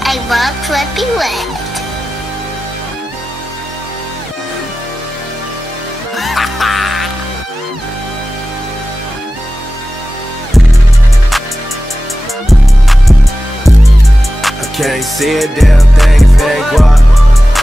I walk flippy wet. I can't see a damn thing if it ain't guap.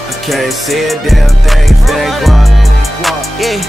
I can't see a damn thing if it ain't guap. Yeah.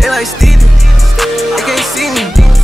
They like Stevie. They can't see me.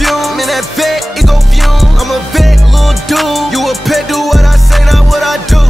In that vet, it go fume. I'm a vet, little dude. You a pet, do what I say, not what I do.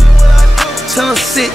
Tell 'em sit.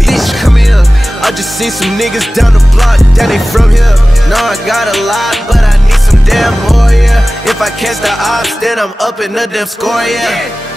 Bitch, come here. I just seen some niggas down the block that ain't from here. No, I got a lot, but I need some damn more, yeah. If I catch the ops, then I'm up in the damn score, yeah.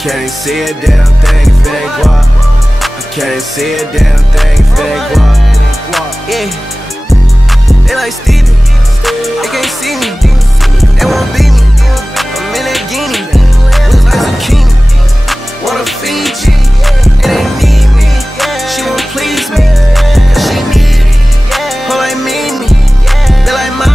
Can't see a damn thing if ain't guap. I can't see a damn thing if ain't guap.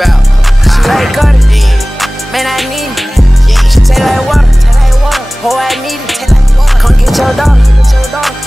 Doubt. She like it. Man, I need it. She taste like water. Oh, I need it. Come get your daughter.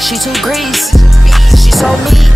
She too greasy. She so meat.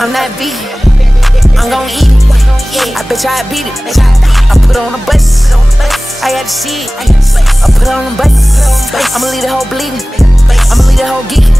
I'm not vegan. I'm gon' eat it. I bet you I beat it. I put on the bus. I had to see it. I put on the bus. I'ma leave the whole bleeding. I'ma leave the whole geeking.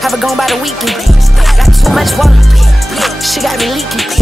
Have it gone by the weekend. Got too much water. She got me leaking.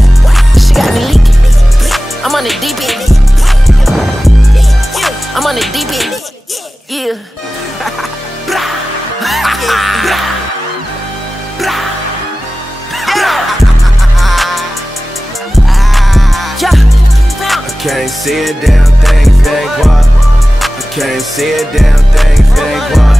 can't see a damn thing if it guap. I can't see a damn thing if it guap.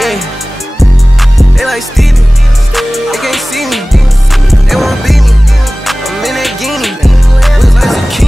Yeah. They like Stevie. They can't see me. They won't beat me. I'm in that guinea. Looks like a.